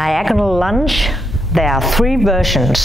diagonal lunge, there are three versions.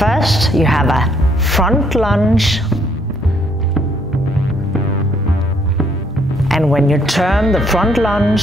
First, you have a front lunge. And when you turn the front lunge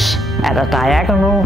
at a diagonal,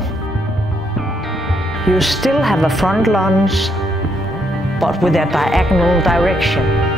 you still have a front lunge, but with a diagonal direction.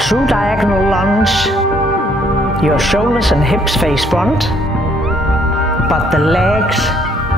True diagonal lunge, your shoulders and hips face front, but the legs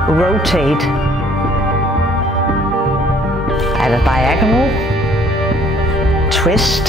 rotate at a diagonal, twist,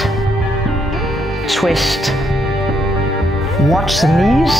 twist. Watch the knees,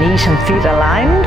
knees and feet aligned.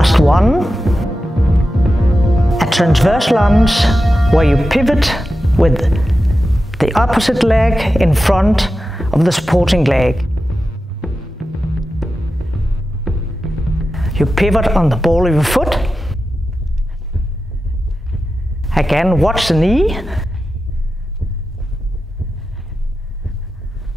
Last one, a transverse lunge where you pivot with the opposite leg in front of the supporting leg. You pivot on the ball of your foot. Again, watch the knee